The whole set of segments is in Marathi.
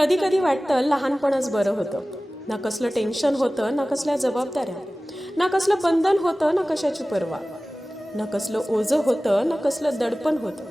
कधी कधी वाटतं लहानपणच बरं होतं. ना कसलं टेन्शन होतं ना कसल्या जबाबदाऱ्या. ना कसलं बंधन होतं ना कशाची पर्वा. ना कसलं ओझं होतं ना कसलं दडपण होतं.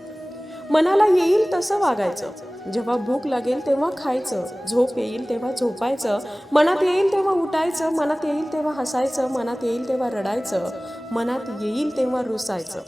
मनाला येईल तसं वागायचं. जेव्हा भूक लागेल तेव्हा खायचं. झोप येईल तेव्हा झोपायचं. मनात येईल तेव्हा उठायचं. मनात येईल तेव्हा हसायचं. मनात येईल तेव्हा रडायचं. मनात येईल तेव्हा रुसायचं.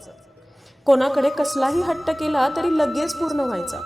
कोणाकडे कसलाही हट्ट केला तरी लगेच पूर्ण व्हायचा.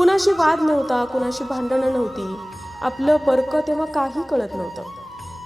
कुणाशी वाद नव्हता कुणाशी भांडणं नव्हती. आपलं परकं तेव्हा काही कळत नव्हतं.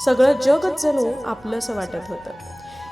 सगळं जगच जणू आपलंसं वाटत होतं.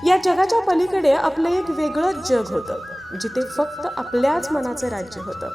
या जगाच्या पलीकडे आपलं एक वेगळंच जग होतं जिथे फक्त आपल्याच मनाचं राज्य होतं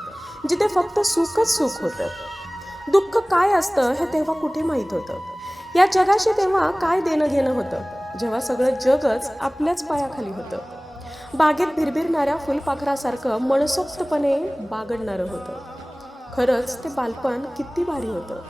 जिथे फक्त सुखच सुख होतं. दुःख काय असतं हे तेव्हा कुठे माहीत होतं? या जगाशी तेव्हा काय देणं घेणं होतं? जेव्हा सगळं जगच आपल्याच पायाखाली होतं. बागेत भिरभिरणाऱ्या फुलपाखरासारखं मनसोक्तपणे बागडणारं होतं. खरंच ते बालपण किती भारी होतं.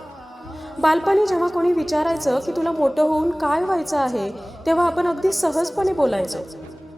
बालपणी जेव्हा कोणी विचारायचं की तुला मोठं होऊन काय व्हायचं आहे तेव्हा आपण अगदी सहजपणे बोलायचो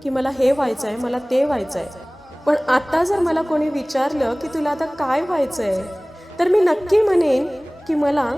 की मला हे व्हायचं आहे मला ते व्हायचं आहे पण आता जर मला कोणी विचारलं की तुला आता काय व्हायचं आहे तर मी नक्की म्हणेन की मला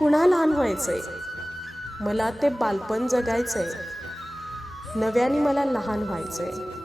पुन्हा लहान व्हायचं आहे मला ते बालपण जगायचं आहे नव्याने मला लहान व्हायचं आहे